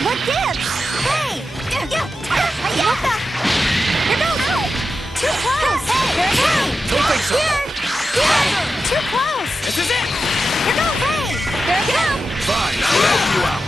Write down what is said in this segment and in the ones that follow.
What? Gives? Hey! What the? Here goes! Too close! Hey! Hey! Don't think so. Here! Here! Too close! This is it. Here goes! Hey! Here it comes! Fine, I'll help you out.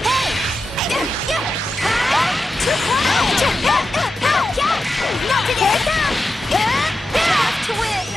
Hey! Yeah! Too close! Yeah! Not today! Here it comes! Get off to win!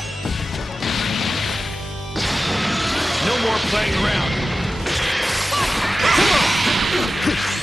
No more playing around.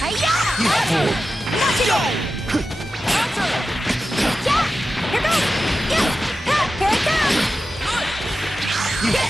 Hiya! Not today!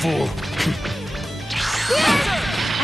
Fool.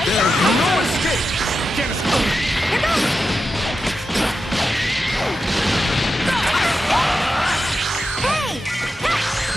There's no escape. Get us. Here goes! Hey!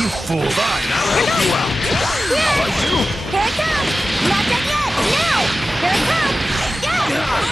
You fool. Fine, I'll help you out. Here! But you. Here it comes! Not done yet! Now! Here it comes! Yeah! Now!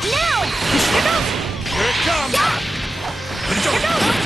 Here it goes! Here it comes. Yeah! Here it goes!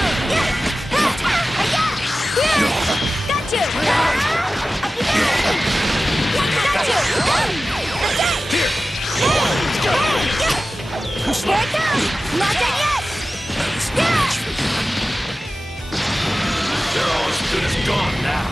They're all as good as gone now.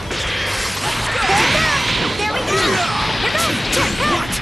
There we go! What?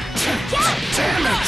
Damn it!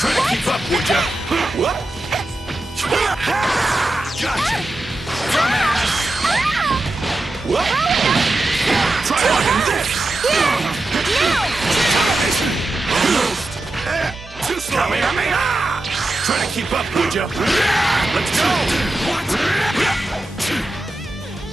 Try to keep up, would ya? What? Gotcha. Dumbass. Keep up, would ya? Let's go. What?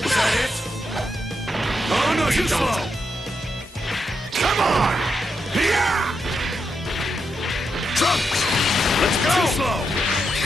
Was that it? Oh no, you slow. Come on. Yeah. Trunks. Let's go. Too slow.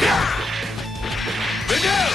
Yeah. Fidel.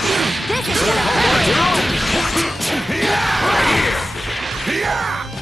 This is gonna hurt! Right here! Yeah!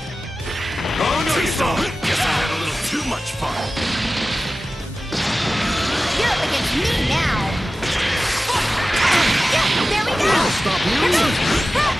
Oh, no, you don't! Guess I had a little too much fun. You're up against me now! Yeah, there we go! Stop Here goes! Yeah,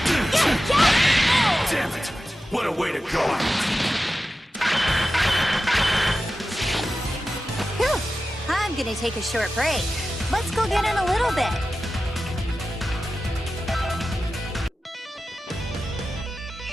yeah! Damn it! What a way to go out! I'm gonna take a short break. Let's go get in a little bit.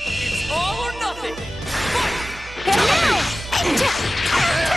It's all or nothing. Here now!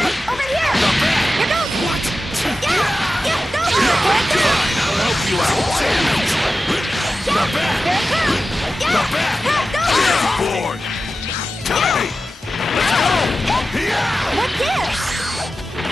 I'll help you out.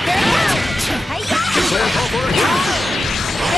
Here it comes! Over! Here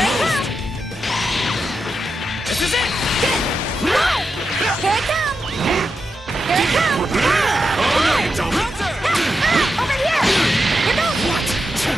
it comes! This is it! No! Here it comes! Here it comes! No, you don't! Over here! Here goes! What?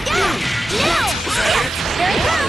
Yeah! Now! Here it comes!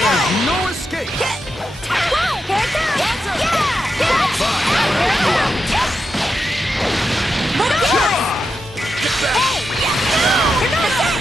Not today! No escape! Whoa! Here it comes! Yeah! Yeah! Fine, you out. Look at Get back! Hey! Here goes this!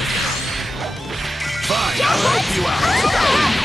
Fine, I'll help you out.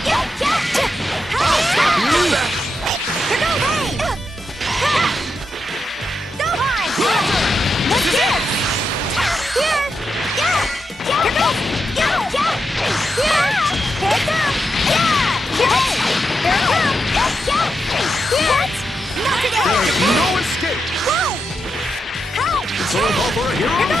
call for a hero? You're not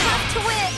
enough to win!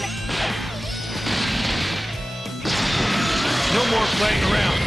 No more playing around.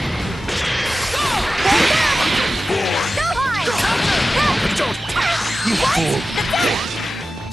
You what? fool! The!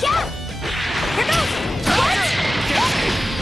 Yeah! Here goes! What?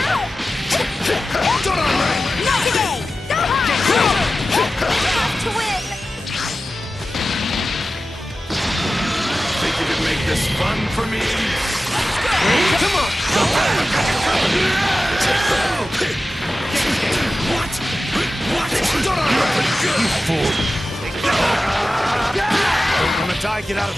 Ow! Don't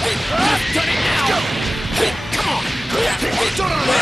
I've done it now. Come on. Don't on me.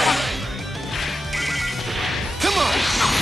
Come on. Come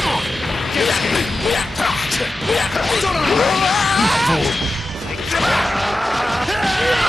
on. Don't on fool.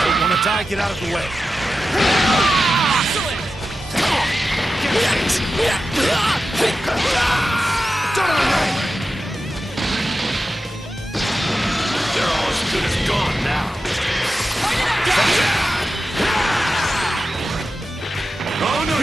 Don't want to die, get out of the way. Come on! Get it! Don't on me.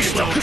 You don't. Oh,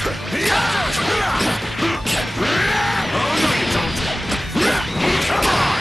no, you don't. Come on.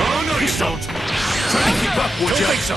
Oh, no, you don't. Try to keep up, would you? think so.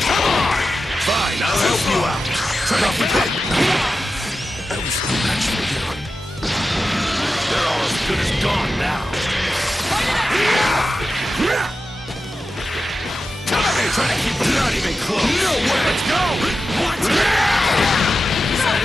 Come on. Fine, I'll help you out. Try to keep up. I was no match for you. They're all as good as gone now. Try to keep them not even close. No way. Let's go. What?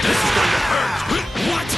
This is going to hurt. What?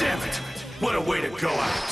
Damn it. What a way to go out.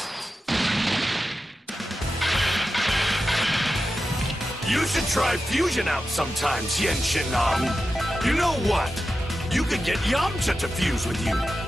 You should try fusion out sometimes, Tien Shinhan. You know what? You could get Yamcha to fuse with you.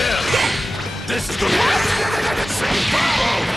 This is the Oh,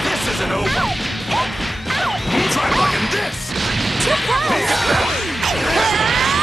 this isn't over. Try blocking this. Too close!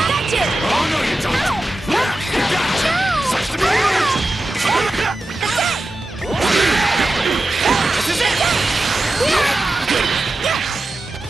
Got you! Oh, no, you don't. Gotcha. Such to be. This is it.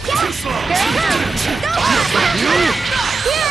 Too slow. Go on! Here! Let's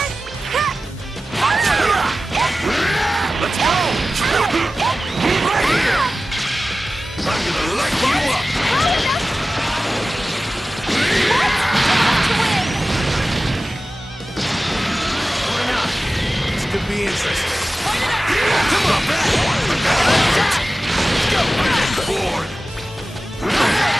I'm gonna light you up.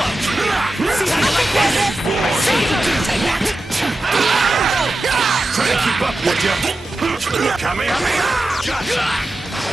Slow. See how? See? Take. Try to keep up, would you? Gotcha!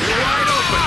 You're wide open!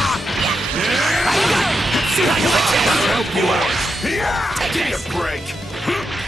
See how you like? I'll help you out. Yeah! Give a break!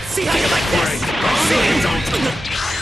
See how you like this? Oh, you don't!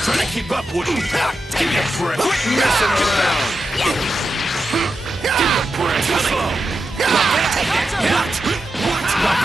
Try to keep up, would you? Give me a break! Quit messing around! Give a break! Slow! Take.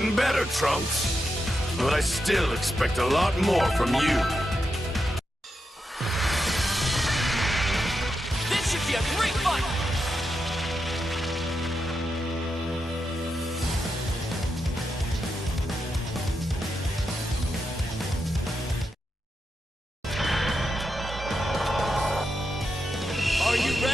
gotten better, Trunks. But I still expect a lot more from you.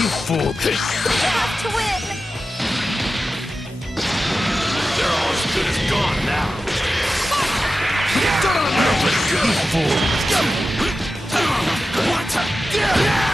You fool! On?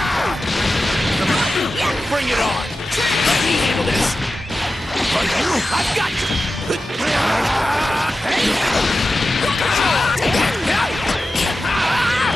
I've got you!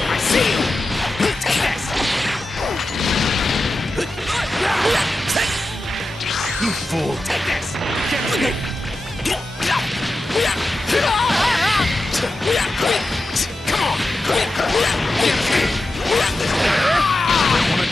I see you! You fool! Come on!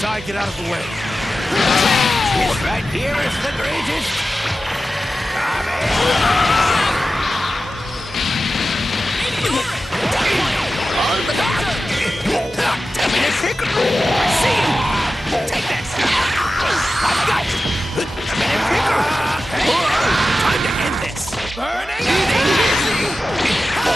Die? Get out of the way. Right here is the greatest!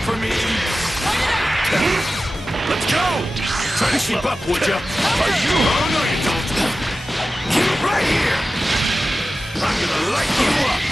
For me? Let's go! Try to keep up, would ya? Are you? Oh, no, you don't. You right here! I'm gonna light you up!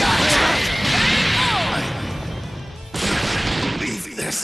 Gotcha! Believe this.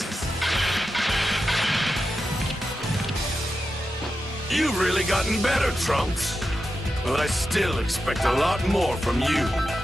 You've really gotten better, Trunks. But I still expect a lot more from you.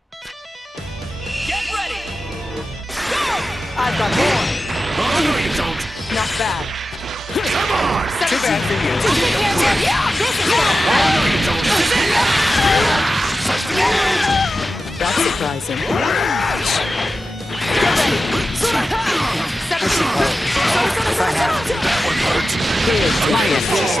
My assist.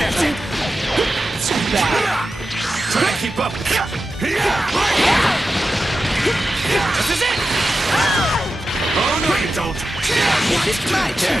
That's it! Too bad. Try to keep up! This is it! Oh, no, you don't! It's my turn.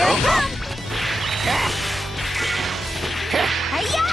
Here I come! Hiya!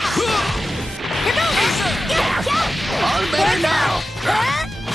Here goes! Yeah, yeah! All better now.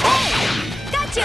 Hey! Got you!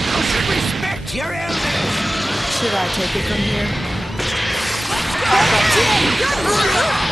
No, should respect your elders. Should I take it from here?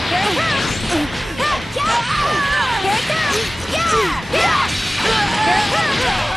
Hey, yeah! Here I come! Yeah! Here I come!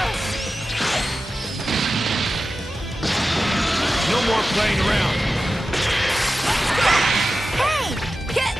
No more playing around. Hey! Hit!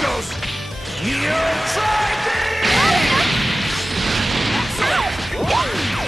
Goes. You try me!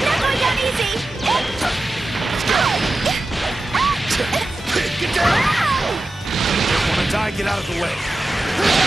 Going down easy! Get down! Wanna die? Get out of the way.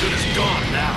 Good as gone now.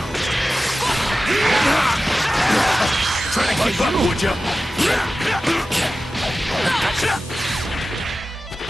Try to keep up, would ya?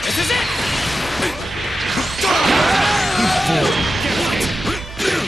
This is it.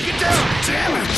Get down! Damn it!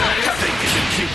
I think you keep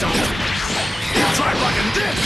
don't! Try blocking this!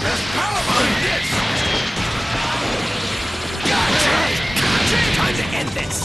There's power behind this! To end this.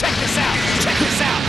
Check this out. Check this out.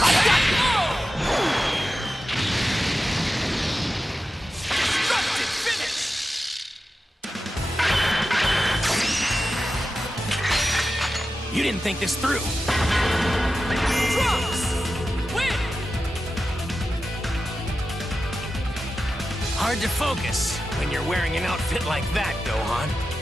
I got you. You didn't think this through. To focus when you're wearing an outfit like that, Gohan.